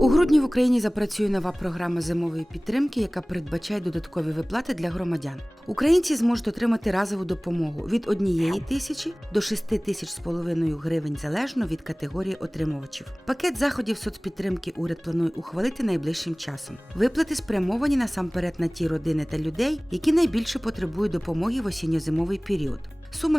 У грудні в Україні запрацює нова програма зимової підтримки, яка передбачає додаткові виплати для громадян. Українці зможуть отримати разову допомогу від однієї тисячі до 6 тисяч з половиною гривень залежно від категорії отримувачів. Пакет заходів соцпідтримки уряд планує ухвалити найближчим часом. Виплати спрямовані насамперед на ті родини та людей, які найбільше потребують допомоги в осінньо-зимовий період. Сума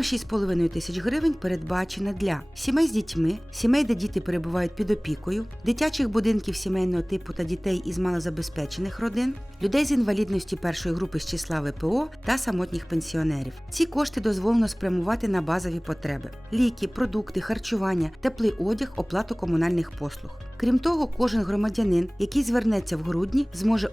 6,5 тисяч гривень передбачена для сімей з дітьми, сімей, де діти перебувають під опікою, дитячих будинків сімейного типу та дітей із малозабезпечених родин, людей з інвалідності першої групи з числа ВПО та самотніх пенсіонерів. Ці кошти дозволено спрямувати на базові потреби: ліки, продукти, харчування, теплий одяг, оплату комунальних послуг. Крім того, кожен громадянин, який звернеться в грудні, зможе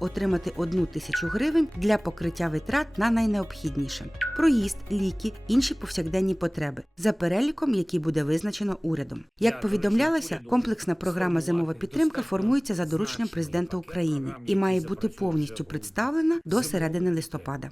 отримати одну тисячу гривень для покриття витрат на найнеобхідніше: проїзд, ліки, інші повсякденні потреби за переліком, який буде визначено урядом. Як повідомлялося, комплексна програма зимова підтримка формується за дорученням президента України і має бути повністю представлена до середини листопада.